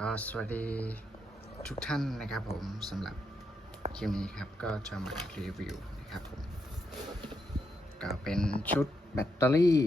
ก็สวัสดีทุกท่านนะครับผมสำหรับคลิปนี้ครับ ก็จะมารีวิวนะครับผมก็เป็นชุดแบตเตอรี่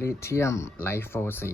ลิเธียมไลท์โฟซี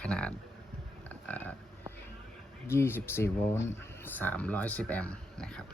ขนาดอ่24 โวลต์ 310 แอมป์นะครับ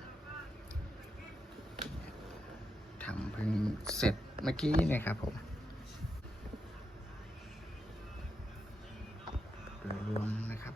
ทำเพิ่งเสร็จเมื่อกี้นะครับผม โดยรวมนะครับ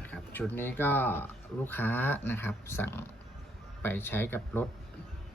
นะครับ ชุดนี้ก็ลูกค้านะครับสั่งไปใช้กับรถ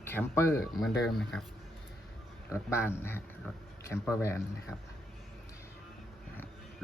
แคมเปอร์เหมือนเดิมนะครับ รถบ้านนะฮะ รถแคมเปอร์แวนนะครับ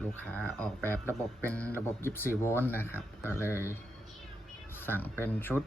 ลูกค้าออกแบบระบบเป็นระบบ 24 โวลต์นะครับ ก็เลยสั่งเป็นชุด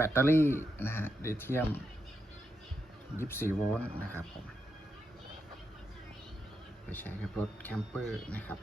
แบตเตอรี่นะฮะลิเธียม 24 โวลต์นะครับผมไปใช้กับรถแคมเปอร์นะครับ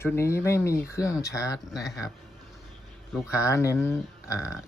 ชุดนี้ไม่มีเครื่องชาร์จนะครับ ลูกค้าเน้น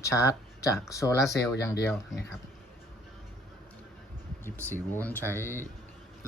ชาร์จจากโซลาร์เซลล์อย่างเดียวนะครับ 24 โวลต์ใช้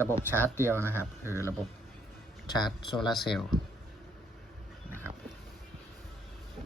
ระบบชาร์จเดียวนะครับ คือระบบชาร์จโซลาร์เซลล์นะครับ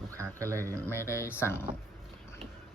ลูกค้าก็เลยไม่ได้สั่ง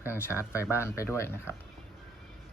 เครื่องชาร์จไฟบ้านไปด้วยนะครับ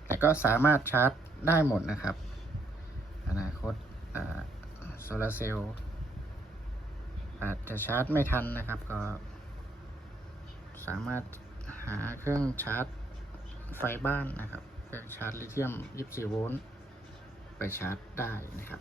แต่ก็สามารถชาร์จได้หมดนะครับ อนาคตโซลาเซลล์อาจจะชาร์จไม่ทันนะครับ ก็สามารถหาเครื่องชาร์จไฟบ้านนะครับ เครื่องชาร์จลิเธียม 24 โวลต์ไปชาร์จได้นะครับ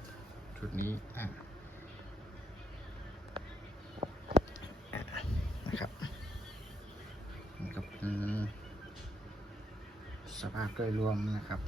ชุดนี้อ่า ก็เป็นสภาพโดยรวมนะครับ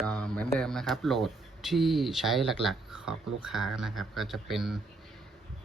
ก็เหมือนเดิมนะครับ โหลดที่ใช้หลักๆของลูกค้านะครับ ก็จะเป็น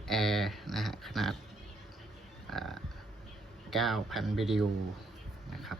แอร์นะฮะขนาดอ่า9,000วิดีโอนะครับ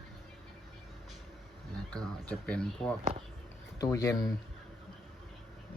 แล้วก็จะเป็นพวกตู้เย็น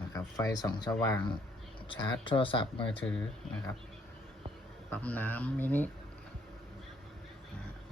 นะครับ ไฟส่องสว่าง ชาร์จโทรศัพท์มือถือนะครับ ปั๊มน้ำมินิ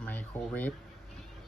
ไมโครเวฟ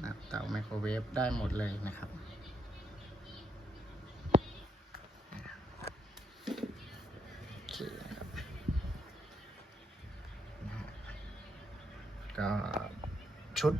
นะเตาไมโครเวฟได้หมดเลยนะครับ โอเคนะครับก็ชุด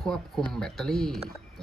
ควบคุมแบตเตอรี่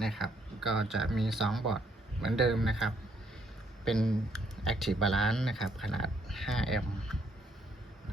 นะครับ ก็จะมี 2 บอร์ดเหมือนเดิมนะครับ เป็น Active Balance นะครับ ขนาด 5 แอมป์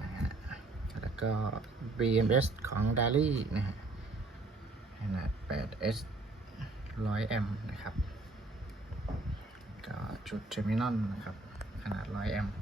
นะฮะ แล้วก็ BMS ของ d a l i นะฮะ ขนาด 8S 100 แอมป์นะครับ ก็ชุด Terminal นะครับ ขนาด 100 แอมป์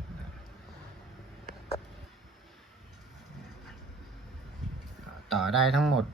ต่อได้ทั้งหมด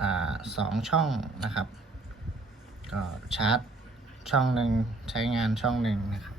อ่าสองช่องนะครับ ก็ชาร์จ ช่องหนึ่งใช้งานช่องหนึ่งนะครับ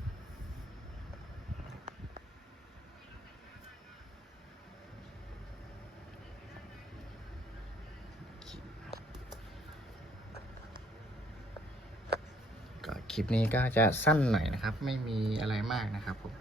ก็คลิปนี้ก็จะสั้นหน่อยนะครับ ไม่มีอะไรมากนะครับผม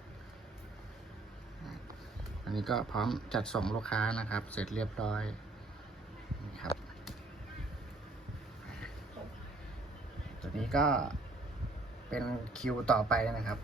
อันนี้ก็พร้อมจัดส่งลูกค้านะครับ เสร็จเรียบร้อยนะครับ ตัวนี้ก็ เป็นคิวต่อไปนะครับ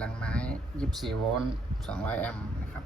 ลังไม้24โวลต์200แอมป์นะครับ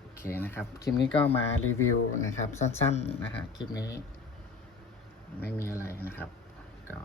โอเคนะครับคลิปนี้ก็มารีวิวนะครับสั้นๆนะฮะคลิปนี้ ไม่มีอะไรนะครับ ก็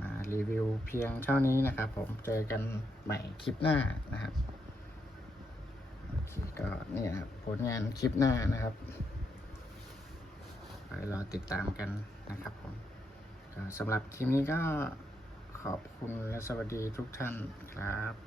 มารีวิวเพียงเท่านี้นะครับ ผมเจอกันใหม่คลิปหน้านะครับโอเคก็เนี่ยครับผลงานคลิปหน้านะครับ รอติดตามกันนะครับผมสำหรับคลิปนี้ก็ขอบคุณและสวัสดีทุกท่านครับ